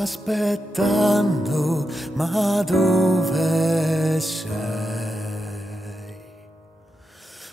aspettando, ma dove sei?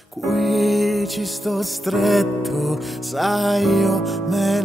Qui ci sto stretto, sai io me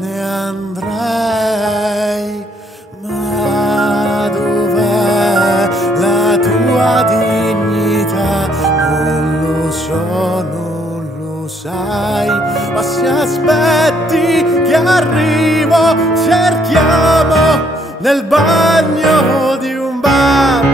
ma se aspetti che arrivo, cerchiamo nel bagno di un bar.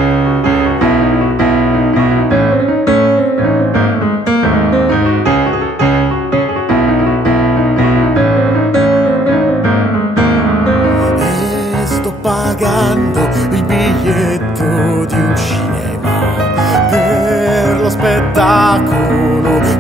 E sto pagando il biglietto di un cinema per lo spettacolo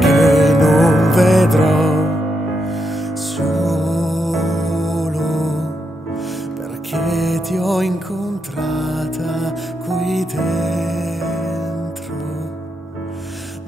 ti ho incontrata qui dentro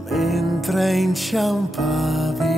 mentre inciampavi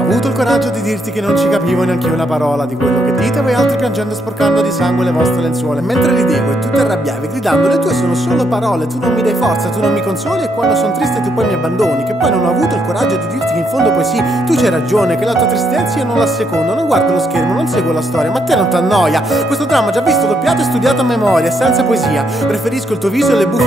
ho avuto il coraggio di dirti che non ci capivo neanche una parola di quello che dite voi altri piangendo e sporcando di sangue le vostre lenzuola. Mentre li dico e tu ti arrabbiavi gridando le tue sono solo parole, tu non mi dai forza, tu non mi consoli e quando sono triste tu poi mi abbandoni. Che poi non ho avuto il coraggio di dirti che in fondo poi sì, tu c'hai ragione, che la tua tristezza io non la secondo, non guardo lo schermo, non seguo la storia, ma te non t'annoia. Questo dramma già visto, doppiato e studiato a memoria, senza poesia. Preferisco il tuo viso e le buffe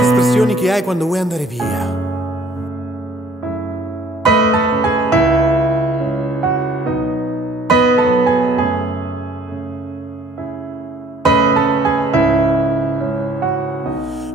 espressioni che hai quando vuoi andare via.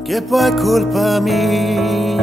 Che poi è colpa mia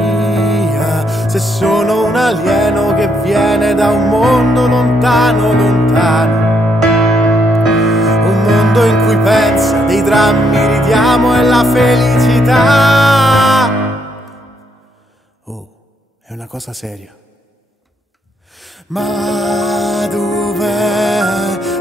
se sono un alieno che viene da un mondo lontano, lontano. Un mondo in cui pensa dei drammi ridiamo e la felicità. Oh, è una cosa seria. Ma dov'è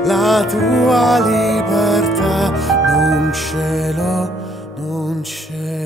la tua libertà? Non ce l'ho, non ce se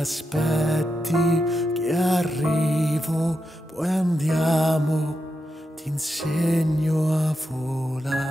aspetti che arrivo, poi andiamo, ti insegno a volare.